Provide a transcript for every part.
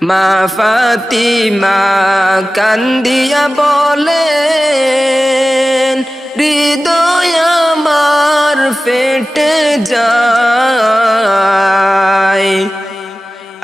মা ফাতিমা কান্দিয়া বলেন, হৃদয় আমার ফেটে যায়।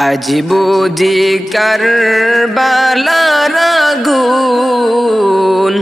আজ বুঝি কারবালার আগুন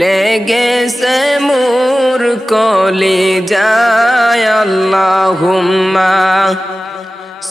লেগেছে মোর কলে যায় আল্লাহুম্মা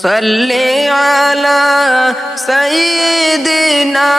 صل على سيدنا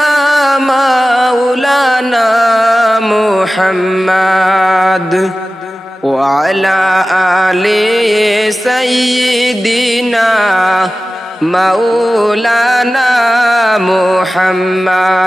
مولانا محمد وعلى آل سيدنا مولانا محمد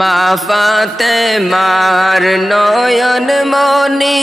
মা ফাতে মার নয়ন মনি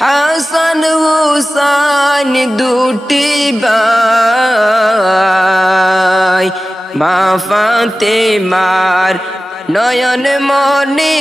হাসান হুসান দুটি বাই মা ফাতে মার নয়ন মনে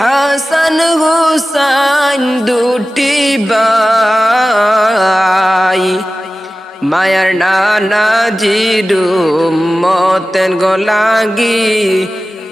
হাসান হুসান দুটি বাই মায়ার নানা জিরু মতেন গোলাগি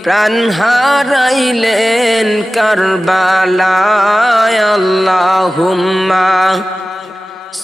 প্রাণ হারাইলেন কারবালায় আল্লাহুম্মা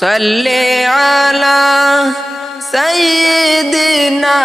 সাল্লি আলা সাইয়্যিদিনা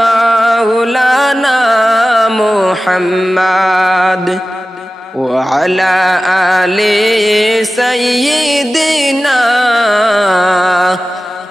মাওলানা মুহাম্মদ وعلى آل سيدنا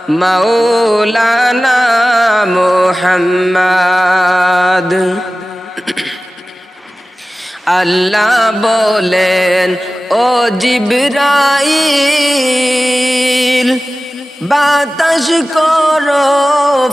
مولانا محمد আল্লাহ বলেন, ও জিবরাইল, বাতাস করো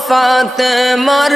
ফাতে মার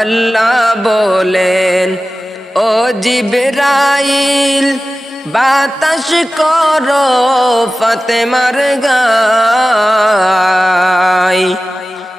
আল্লাহ বলেন, ও জিবরাইল, বাতাস করো ফাতেমার গায়।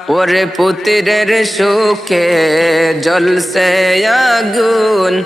ওর পুত্রের সুখে জলসে আগুন।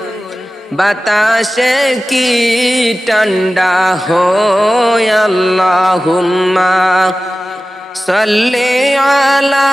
বাতাসে কি ঠান্ডা আল্লাহুম্মা? সাল্লি আলা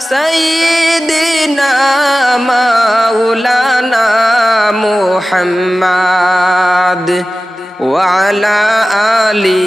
সাইয়্যিদিনা মাওলানা মুহাম্মদ ওয়া আলা আলি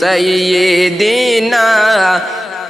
সাইয়্যিদিনা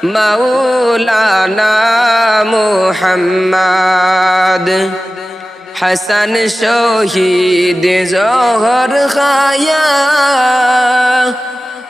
মৌলানা মোহাম্মদ। হাসান শহীদ জহর খায়া।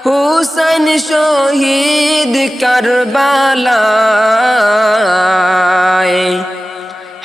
হুসেন শহীদ কারবালায়।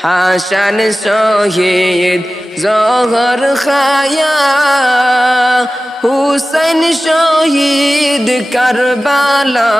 হাসান শহীদ জহর খায়া। হুসেন শহীদ কারবালায়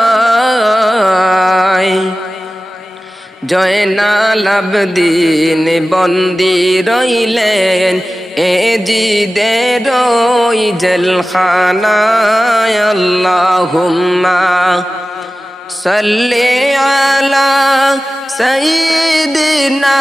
জয়নাল আবদিন বন্দি রইলেন এ ওই জেলখানায় আল্লাহুম্মা সাল্লি আলা সাইয়্যিদিনা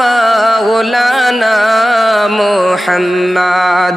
মাওলানা মুহাম্মদ